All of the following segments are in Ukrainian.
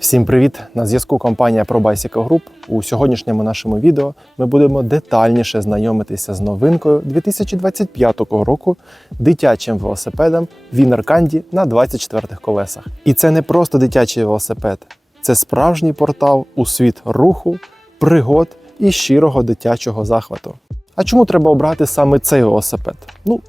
Всім привіт! На зв'язку компанія ProBicycle Group. У сьогоднішньому нашому відео ми будемо детальніше знайомитися з новинкою 2025 року дитячим велосипедом Winner Candy на 24 колесах. І це не просто дитячий велосипед, це справжній портал у світ руху, пригод і щирого дитячого захвату. А чому треба обрати саме цей велосипед? Ну,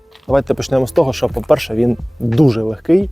давайте почнемо з того, що, по-перше, він дуже легкий.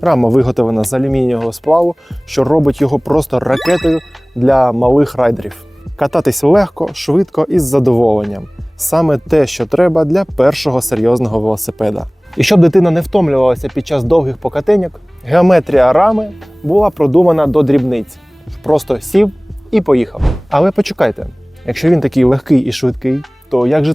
Рама виготовлена з алюмінієвого сплаву, що робить його просто ракетою для малих райдерів. Кататись легко, швидко і з задоволенням. Саме те, що треба для першого серйозного велосипеда. І щоб дитина не втомлювалася під час довгих покатеньок, геометрія рами була продумана до дрібниць. Просто сів і поїхав. Але почекайте, якщо він такий легкий і швидкий, то як же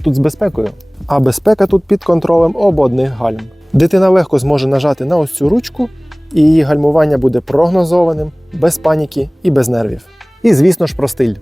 тут з безпекою? А безпека тут під контролем ободних гальм. Дитина легко зможе нажати на ось цю ручку, і її гальмування буде прогнозованим, без паніки і без нервів. І звісно ж про стиль.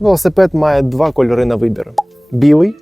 Велосипед має два кольори на вибір: білий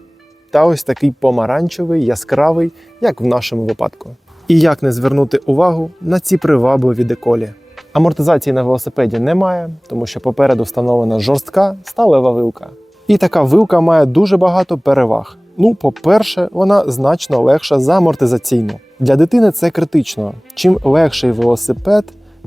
та ось такий помаранчевий, яскравий, як в нашому випадку. І як не звернути увагу на ці привабливі деколі. Амортизації на велосипеді немає, тому що попереду встановлена жорстка сталева вилка. І така вилка має дуже багато переваг. Ну, по-перше, вона значно легша за амортизаційну. Для дитини це критично. Чим легший велосипед,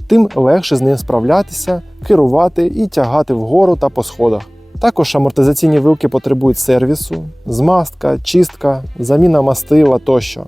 тим легше з ним справлятися, керувати і тягати вгору та по сходах. Також амортизаційні вилки потребують сервісу, змастка, чистка, заміна мастила тощо.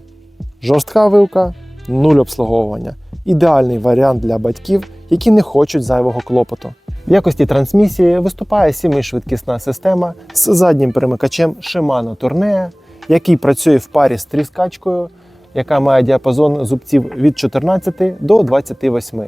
Жорстка вилка нуль обслуговування. Ідеальний варіант для батьків, які не хочуть зайвого клопоту. В якості трансмісії виступає сімишвидкісна система з заднім перемикачем Shimano Tourneo, який працює в парі з тріскачкою, яка має діапазон зубців від 14 до 28.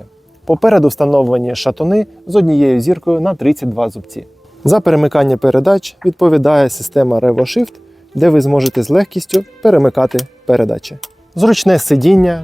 Попереду встановлені шатуни з однією зіркою на 32 зубці. За перемикання передач відповідає система RevoShift, де ви зможете з легкістю перемикати передачі. Зручне сидіння,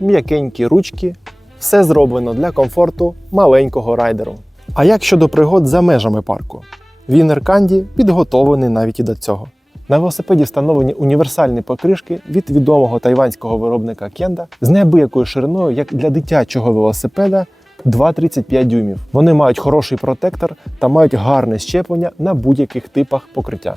м'якенькі ручки, все зроблено для комфорту маленького райдеру. А як щодо пригод за межами парку? Вінер Канді підготовлений навіть і до цього. На велосипеді встановлені універсальні покришки від відомого тайванського виробника Кенда з неабиякою шириною, як для дитячого велосипеда 2,35 дюймів. Вони мають хороший протектор та мають гарне щеплення на будь-яких типах покриття.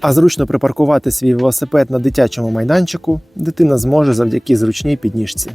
А зручно припаркувати свій велосипед на дитячому майданчику дитина зможе завдяки зручній підніжці.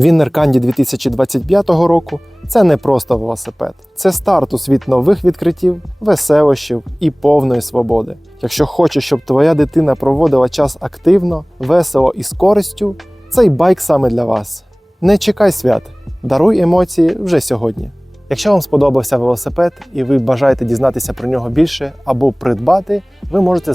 Віннер Канді 2025 року це не просто велосипед, це старт у світ нових відкриттів, веселощів і повної свободи. Якщо хочеш, щоб твоя дитина проводила час активно, весело і з користю, цей байк саме для вас. Не чекай свят, даруй емоції вже сьогодні. Якщо вам сподобався велосипед і ви бажаєте дізнатися про нього більше або придбати, ви можете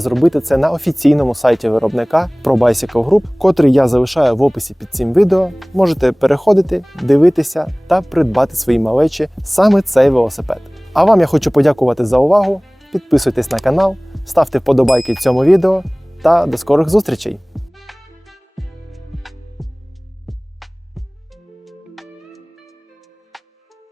зробити це на офіційному сайті виробника ProBicycle Group, котрий я залишаю в описі під цим відео. Можете переходити, дивитися та придбати свої малечі саме цей велосипед. А вам я хочу подякувати за увагу. Підписуйтесь на канал, ставте вподобайки цьому відео та до скорих зустрічей!